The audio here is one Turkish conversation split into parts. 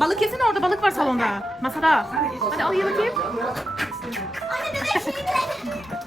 Balık kesin orada balık var salonda. Masada. Hadi al. Anne bebek.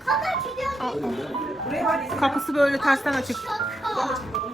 Haber gidiyor. Kapısı böyle tersten açık.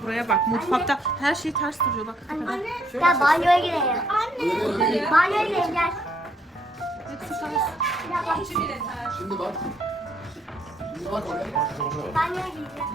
Buraya bak mutfakta her şey ters duruyor bak. Anne. Gel banyoya girelim. Anne. Banyoya girelim gel. Hepsi ters. Şimdi bak. Şimdi bak oraya. Banyoya gireceğim.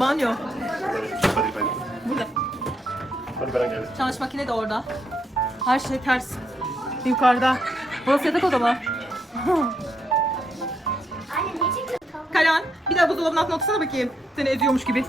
Banyo. Hadi ben. Burada. Hadi ben gel. Çamaşır makine de orada. Her şey ters. Yukarıda. Burası yatak çekiyorsun? Karan bir daha buzdolabının altına otursana bakayım. Seni eziyormuş gibi.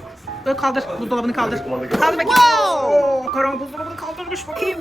Böyle kaldır. Buzdolabını kaldır. Kaldır bakayım. Oo, Karan buzdolabını kaldırmış bakayım.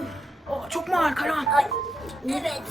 Oo, çok mu ağır Karan? Ay. Evet.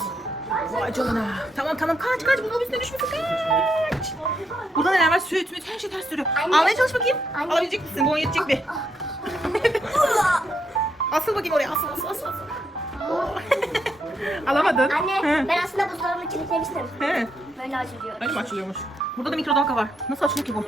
Vay canına. Tamam tamam kaç kaç buzdolabı üstüne düşmesin kaç. Burada neler var? Süt müt her şey ters duruyor. Anne. Almaya çalış bakayım. Anne. Alabilecek misin? Bu yetecek mi? asıl bakayım oraya asıl asıl asıl. asıl. Alamadın. Anne He. ben aslında buzdolabını kilitlemiştim. He. Böyle açılıyor. Öyle mi açılıyormuş? Burada da mikrodalga var. Nasıl açılıyor ki bu?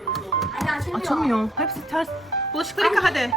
Anne açılmıyor. Açılmıyor. Hepsi ters. Bulaşıkları yıka hadi.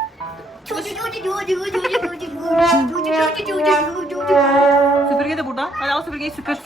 Süpürge de burada. Hadi al süpürgeyi süpür.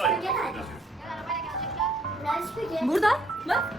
Burada. Bak.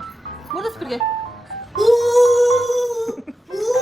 Burada süpürge.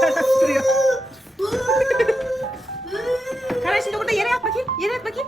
Karan süpürüyor. Karan şimdi burada yere yat bakayım. Yere yat bakayım.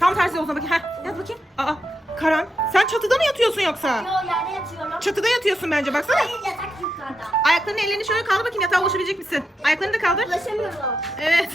Tam tersi olsun bakayım. Heh, yat bakayım. Aa, Karan sen çatıda mı yatıyorsun yoksa? Yo yerde yatıyorum. Çatıda yatıyorsun bence baksana. Hayır yatak yukarıda. Ayaklarını ellerini şöyle kaldır bakayım yatağa ulaşabilecek misin? Ayaklarını da kaldır. Ulaşamıyorum. Evet.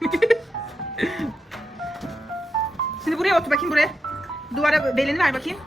Şimdi buraya otur bakayım buraya. Duvara belini ver bakayım.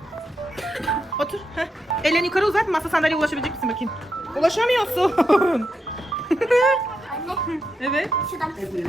Otur. Heh. Ellerini yukarı uzat. Masa sandalyeye ulaşabilecek misin bakayım? Ulaşamıyorsun. Anne evet. şuradan. Kedi.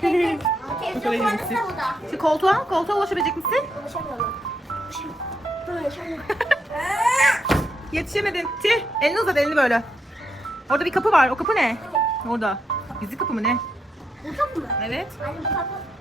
Televizyon kumandası da burada. Şimdi koltuğa, koltuğa ulaşabilecek misin? Ulaşamıyorum. Ulaşamıyorum. Ulaşamıyorum. Yetişemedin. Tih. Elini uzat elini böyle. Orada bir kapı var. O kapı ne? Orada. Gizli kapı mı ne? Bu kapı mı? Evet. Anne bu kapı.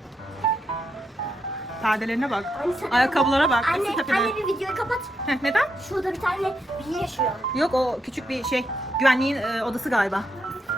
Perdelerine bak. Anne Ayakkabılara bak. Anne, Hepsi tepede. anne bir videoyu kapat. Heh, neden? Şurada bir tane biri yaşıyor. Yok o küçük bir şey. Güvenliğin e, odası galiba.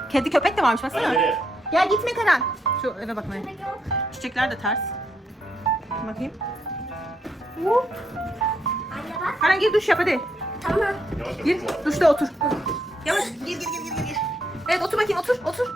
Kedi köpek de varmış baksana. Nereye? Gel gitme Karan. Şu eve bakmaya. Yok. Çiçekler de ters. Bakayım. Anne bak. Karan gir duş yap hadi. Tamam. Yavaş Gir duşta otur. Yavaş gir gir gir gir gir. Evet otur bakayım otur otur.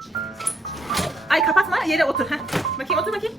Ay kapatma yere otur. Heh. Bakayım otur bakayım.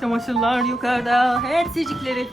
Çamaşırlar yukarıda. Hepsicikleri.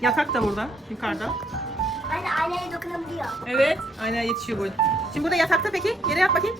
Yatak da burada yukarıda. Anne aynaya dokunabiliyor. Evet aynaya yetişiyor boyun. Şimdi burada yatakta peki yere yat bakayım.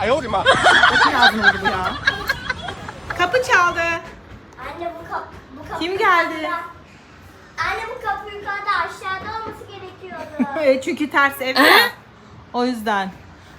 Ayolima. Bakın ağzını. Kapı çaldı. Anne bu kapı. Kapı Kim geldi? Anne bu kapı yukarıda aşağıda olması gerekiyordu. Evet, Çünkü ters evde. o yüzden.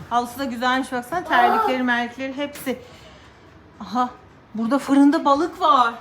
Halısı da güzelmiş baksana terlikleri merlikleri hepsi. Aha. Burada fırında balık var.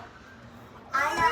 Anne.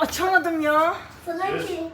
Açamadım ya. Sana ki.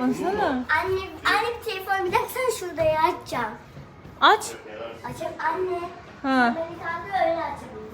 Baksana. Anne, anne bir telefon bir dakika sen şurada ya açacağım. Aç. Açayım anne. Ha. Ben yukarıda öyle açayım.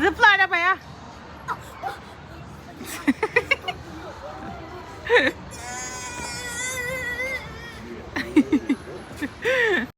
Zıpla arabaya.